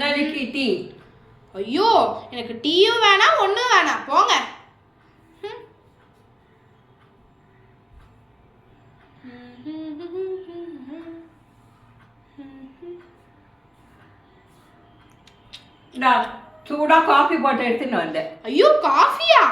நாளைக்கு டீ. ஐயோ எனக்கு டீயும் வேணாம் ஒன்றும் வேணாம். போங்க. சூடா காஃபி போட்டு எடுத்துன்னு வந்தேன். ஐயோ காஃபியா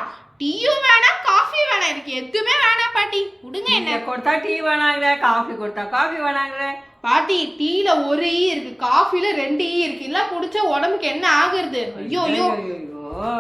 டீயும் வேணாம் காஃபி வேணாம். எனக்கு எதுவுமே வேணாம் பாட்டி. விடுங்க என்ன கொடுத்தா டீ வேணாங்கிற காஃபி கொடுத்தா காஃபி வேணாங்கிற? பாட்டி டீல ஒரு ஈ இருக்கு காஃபில ரெண்டு ஈ இருக்கு. இல்ல குடிச்சா உடம்புக்கு என்ன ஆகுறது? ஐயோ ஐயோ.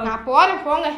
நான் போறேன் போங்க.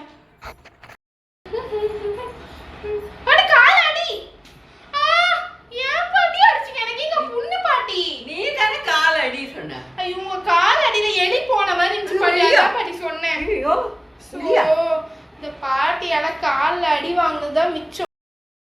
பாட்டியால கால்ல அடி வாங்குனதுதான் மிச்சம்.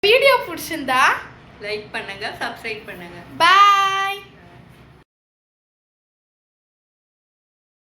வீடியோ பிடிச்சிருந்தா லைக் பண்ணுங்க சப்ஸ்கிரைப் பண்ணுங்க. பாய்